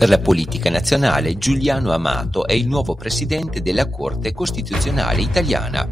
Per la politica nazionale Giuliano Amato è il nuovo presidente della Corte Costituzionale italiana.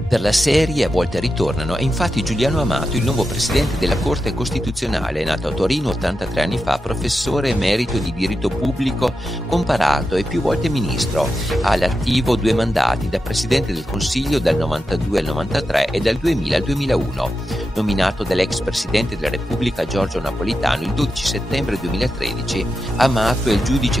Per la serie a volte ritornano è infatti Giuliano Amato il nuovo presidente della Corte Costituzionale, nato a Torino 83 anni fa, professore emerito di diritto pubblico comparato e più volte ministro. Ha all'attivo due mandati da presidente del Consiglio dal 92 al 93 e dal 2000 al 2001. Nominato dall'ex presidente della Repubblica Giorgio Napolitano il 12 settembre 2013, Amato è il giudice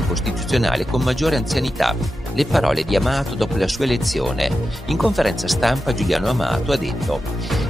costituzionale con maggiore anzianità. Le parole di Amato dopo la sua elezione. In conferenza stampa Giuliano Amato ha detto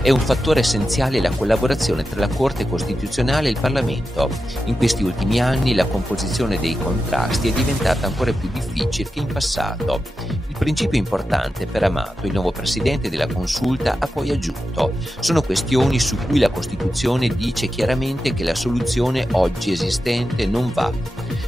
è un fattore essenziale la collaborazione tra la Corte Costituzionale e il Parlamento. In questi ultimi anni la composizione dei contrasti è diventata ancora più difficile che in passato. Il principio importante per Amato, il nuovo presidente della Consulta, ha poi aggiunto sono questioni su cui la Costituzione dice chiaramente che la soluzione oggi esistente non va,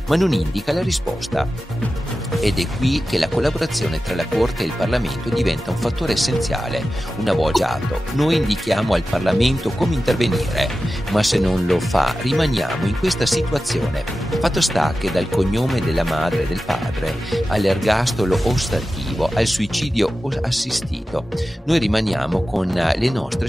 ma non indica la risposta. Ed è qui che la collaborazione tra la Corte e il Parlamento diventa un fattore essenziale. Una volta dato, noi indichiamo al Parlamento come intervenire, ma se non lo fa rimaniamo in questa situazione. Fatto sta che dal cognome della madre e del padre all'ergastolo ostativo al suicidio assistito, noi rimaniamo con le nostre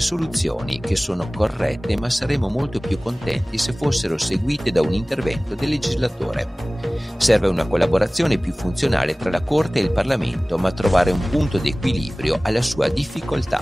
soluzioni che sono corrette, ma saremmo molto più contenti se fossero seguite da un intervento del legislatore. Serve una collaborazione più funzionale tra la Corte e il Parlamento, ma trovare un punto di equilibrio alla sua difficoltà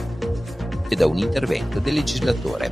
e da un intervento del legislatore.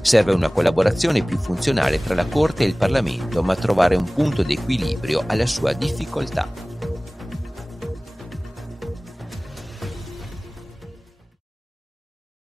Serve una collaborazione più funzionale tra la Corte e il Parlamento, ma trovare un punto di equilibrio alla sua difficoltà